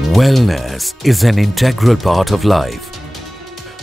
Wellness is an integral part of life.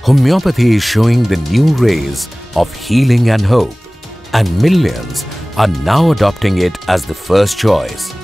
Homeopathy is showing the new rays of healing and hope, and millions are now adopting it as the first choice.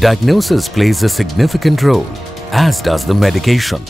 Diagnosis plays a significant role, as does the medication.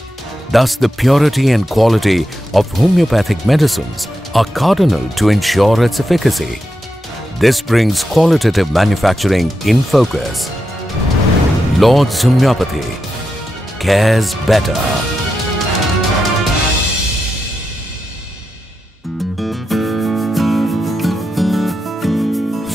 Thus, the purity and quality of homeopathic medicines are cardinal to ensure its efficacy. This brings qualitative manufacturing in focus. Lord's Homeopathy cares better.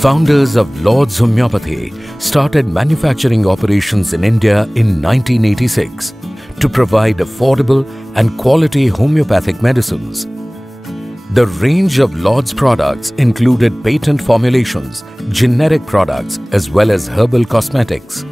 Founders of Lord's Homeopathy started manufacturing operations in India in 1986 to provide affordable and quality homeopathic medicines. The range of Lord's products included patent formulations, generic products as well as herbal cosmetics.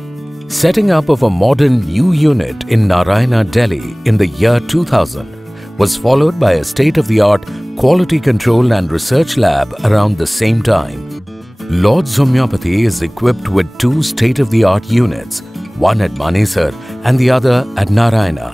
Setting up of a modern new unit in Naraina, Delhi in the year 2000 was followed by a state-of-the-art quality control and research lab around the same time. Lord's Homeopathy is equipped with two state-of-the-art units, one at Manesar and the other at Naraina.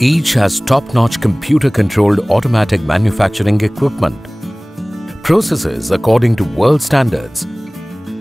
Each has top-notch computer-controlled automatic manufacturing equipment. Processes according to world standards.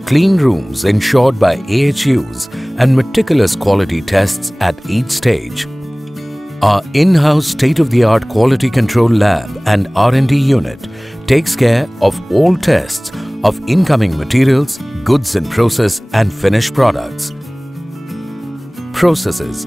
Clean rooms ensured by AHUs and meticulous quality tests at each stage. Our in-house state-of-the-art quality control lab and R&D unit takes care of all tests of incoming materials, goods in process and finished products. Processes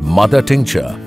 Mother tincture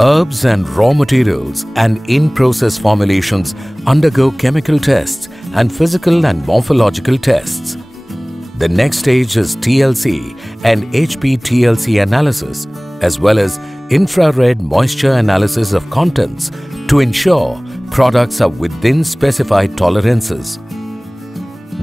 Herbs and raw materials and in-process formulations undergo chemical tests and physical and morphological tests. The next stage is TLC and HPTLC analysis as well as infrared moisture analysis of contents to ensure products are within specified tolerances.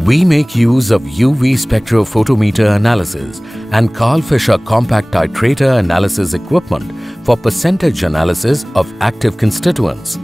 We make use of UV spectrophotometer analysis and Karl Fischer compact titrator analysis equipment for percentage analysis of active constituents.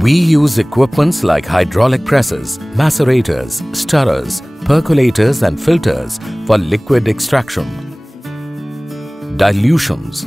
We use equipments like hydraulic presses, macerators, stirrers, percolators and filters for liquid extraction. Dilutions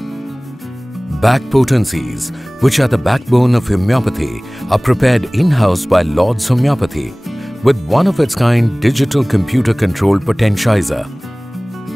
Back potencies, which are the backbone of homeopathy, are prepared in-house by Lord's Homeopathy with one-of-its-kind digital computer-controlled potentizer.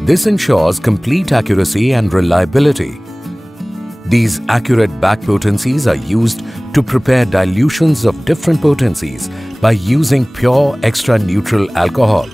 This ensures complete accuracy and reliability. These accurate back potencies are used to prepare dilutions of different potencies by using pure extra neutral alcohol.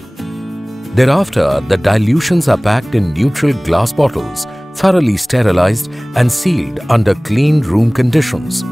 Thereafter, the dilutions are packed in neutral glass bottles, thoroughly sterilized and sealed under clean room conditions.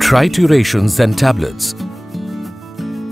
Triturations and tablets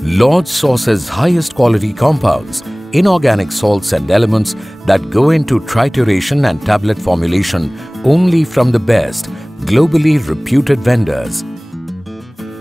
Lord sources highest quality compounds, inorganic salts and elements that go into trituration and tablet formulation only from the best, globally reputed vendors.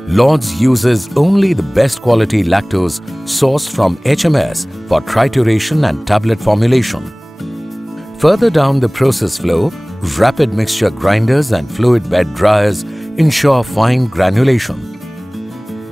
Lords uses only the best quality lactose sourced from HMS for trituration and tablet formulation. Further down the process flow, rapid mixture grinders and fluid bed dryers ensure fine granulation.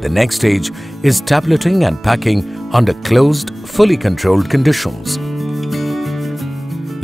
The next stage is tableting and packing under closed, fully controlled conditions.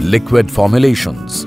Liquid formulations.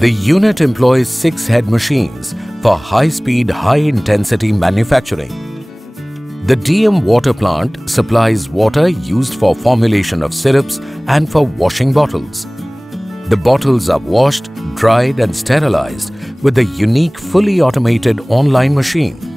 The unit employs six head machines for high-speed, high-intensity manufacturing. The DM water plant supplies water used for formulation of syrups and for washing bottles. The bottles are washed, dried and sterilized with a unique fully automated online machine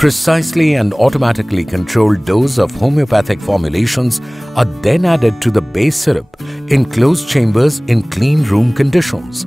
Precisely and automatically controlled dose of homeopathic formulations are then added to the base syrup in closed chambers in clean room conditions.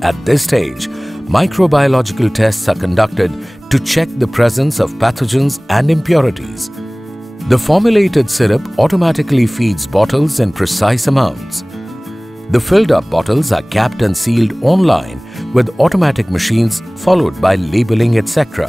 At this stage, microbiological tests are conducted to check the presence of pathogens and impurities. The formulated syrup automatically feeds bottles in precise amounts. The filled up bottles are capped and sealed online with automatic machines followed by labeling etc.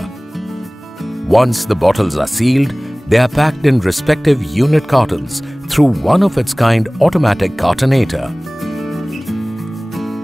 Once the bottles are sealed, they are packed in respective unit cartons through one-of-its-kind automatic cartonator.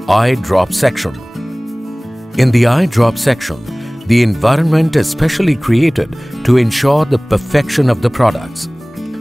Eye drop section In the eye drop section, the environment is specially created to ensure the perfection of the products.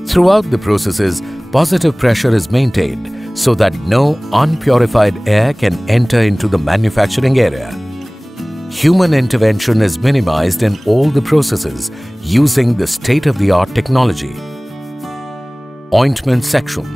Throughout the processes, positive pressure is maintained so that no unpurified air can enter into the manufacturing area. Human intervention is minimized in all the processes using the state-of-the-art technology. Ointment section.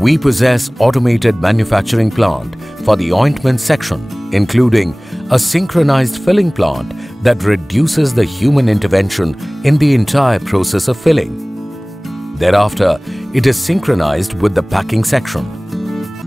We possess automated manufacturing plant for the ointment section, including a synchronized filling plant that reduces the human intervention in the entire process of filling. Thereafter, it is synchronized with the packing section.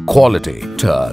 Quality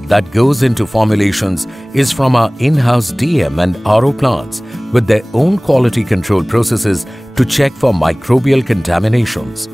that goes into formulations is from our in-house DM and RO plants with their own quality control processes to check for microbial contaminations.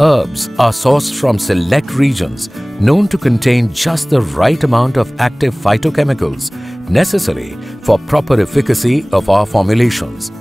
Herbs are sourced from select regions known to contain just the right amount of active phytochemicals necessary for proper efficacy of our formulations.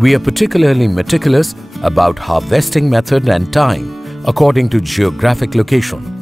We are particularly meticulous about harvesting method and time according to geographic location.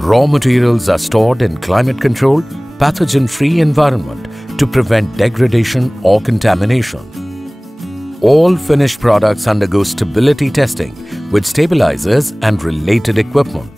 Raw materials are stored in climate-controlled, pathogen-free environment to prevent degradation or contamination. All finished products undergo stability testing with stabilizers and related equipment.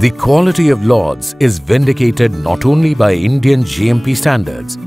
The quality of Lords is vindicated not only by Indian GMP standards,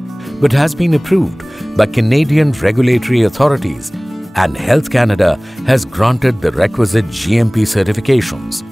but has been approved by Canadian regulatory authorities and Health Canada has granted the requisite GMP certifications.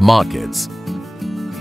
Markets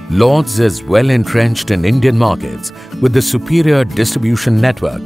Lords is well entrenched in Indian markets with the superior distribution network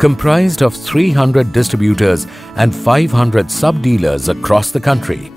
comprised of 300 distributors and 500 sub-dealers across the country.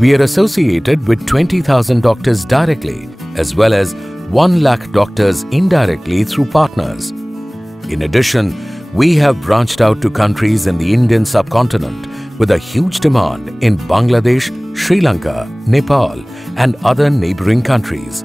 We are associated with 20,000 doctors directly as well as 1 lakh doctors indirectly through partners. In addition, we have branched out to countries in the Indian subcontinent with a huge demand in Bangladesh, Sri Lanka, Nepal and other neighboring countries.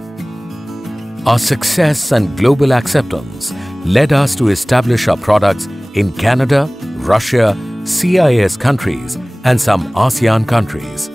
Our success and global acceptance led us to establish our products in Canada, Russia, CIS countries and some ASEAN countries.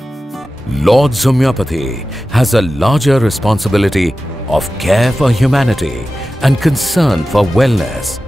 Lord's Homeopathy has a larger responsibility of care for humanity and concern for wellness.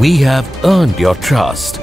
We have earned your trust.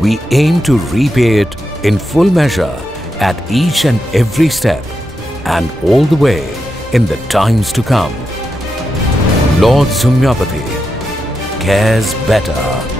We aim to repay it in full measure at each and every step and all the way in the times to come. Lord's Homeopathy cares better.